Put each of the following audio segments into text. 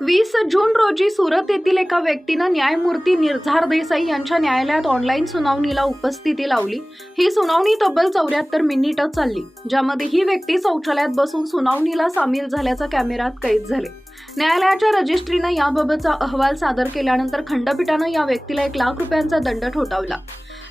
वीस जून रोजी सुरत येथील एका व्यक्तीनं न्यायमूर्ती निर्धार देसाई यांच्या न्यायालयात ऑनलाईन सुनावणीला उपस्थिती लावली. ही सुनावणी तब्बल चौऱ्याहत्तर मिनिटं चालली ज्यामध्ये ही व्यक्ती शौचालयात बसून सुनावणीला सामील झाल्याचं कॅमेऱ्यात कैद झाले. न्यायालयाच्या रजिस्ट्रीनं याबाबतचा अहवाल सादर केल्यानंतर खंडपीठानं या व्यक्तीला एक लाख रुपयांचा दंड ठोठावला.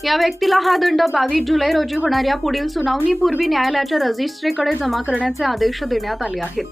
या व्यक्तीला हा दंड बावीस जुलै रोजी होणाऱ्या पुढील सुनावणीपूर्वी न्यायालयाच्या रजिस्ट्रीकडे जमा करण्याचे आदेश देण्यात आले आहेत.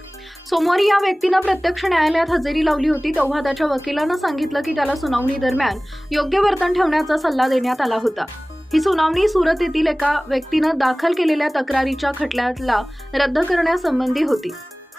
सोमवारी या व्यक्तीनं प्रत्यक्ष न्यायालयात हजेरी लावली होती तेव्हा त्याच्या वकिलानं सांगितलं की त्याला सुनावणी दरम्यान योग्य वर्तन ठेवण्याचा सल्ला देण्यात आला होता. ही सुनावणी सुरत येथील एका व्यक्तीनं दाखल केलेल्या तक्रारीच्या खटल्याला रद्द करण्यासंबंधी होती.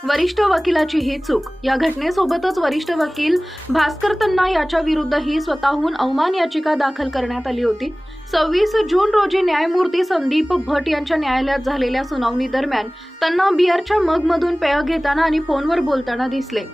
वरिष्ठ वकिलाची ही चूक. या घटनेसोबतच वरिष्ठ वकील भास्कर तन्ना याच्या विरुद्धही स्वतःहून अवमान याचिका दाखल करण्यात आली होती. सव्वीस जून रोजी न्यायमूर्ती संदीप भट यांच्या न्यायालयात झालेल्या सुनावणी दरम्यान त्यांना बिअरच्या मगमधून पेय घेताना आणि फोनवर बोलताना दिसले.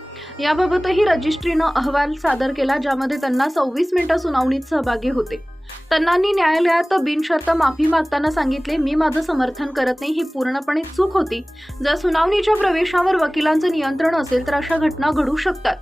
याबाबतही रजिस्ट्रीनं अहवाल सादर केला ज्यामध्ये त्यांना सव्वीस मिनिटं सुनावणीत सहभागी होते. तन्नांनी न्यायालयात बिनशर्त माफी मागताना सांगितले मी माझं समर्थन करत नाही ही पूर्णपणे चूक होती. जर सुनावणीच्या प्रवेशावर वकिलांचं नियंत्रण असेल तर अशा घटना घडू शकतात.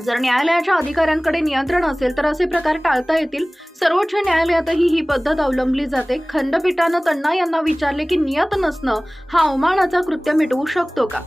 जर न्यायालयाच्या अधिकाऱ्यांकडे नियंत्रण असेल तर असे प्रकार टाळता येतील. सर्वोच्च न्यायालयातही ही पद्धत अवलंबली जाते. खंडपीठानं तन्ना यांना विचारले की नियत नसणं हा अवमानाचा कृत्य मिटवू शकतो का?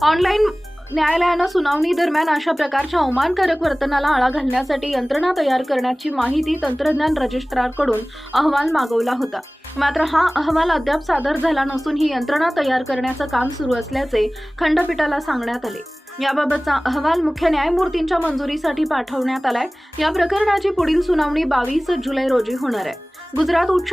ऑनलाईन न्यायालयानं सुनावणी दरम्यान अशा प्रकारच्या अवमानकारक वर्तनाला आळा घालण्यासाठी यंत्रणा तयार करण्याची माहिती तंत्रज्ञान रजिस्ट्रारकडून अहवाल मागवला होता. मात्र हा अहवाल अद्याप सादर झाला नसून ही यंत्रणा तयार करण्याचं काम सुरू असल्याचे खंडपीठाला सांगण्यात आले. याबाबतचा अहवाल मुख्य न्यायमूर्तींच्या मंजुरीसाठी पाठवण्यात आलाय. या प्रकरणाची पुढील सुनावणी बावीस जुलै रोजी होणार आहे. गुजरात उच्च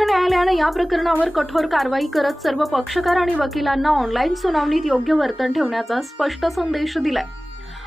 न्यायालयानं या प्रकरणावर कठोर कारवाई करत सर्व पक्षकार आणि वकिलांना ऑनलाईन सुनावणीत योग्य वर्तन ठेवण्याचा स्पष्ट संदेश दिलाय.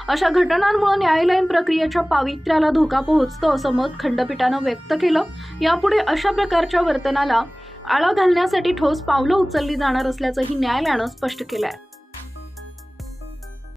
अशा घटनांमुळे न्यायालयीन प्रक्रियेच्या पावित्र्याला धोका पोहोचतो असं मत खंडपीठानं व्यक्त केलं. यापुढे अशा प्रकारच्या वर्तनाला आळा घालण्यासाठी ठोस पावलं उचलली जाणार असल्याचंही न्यायालयानं स्पष्ट केलं आहे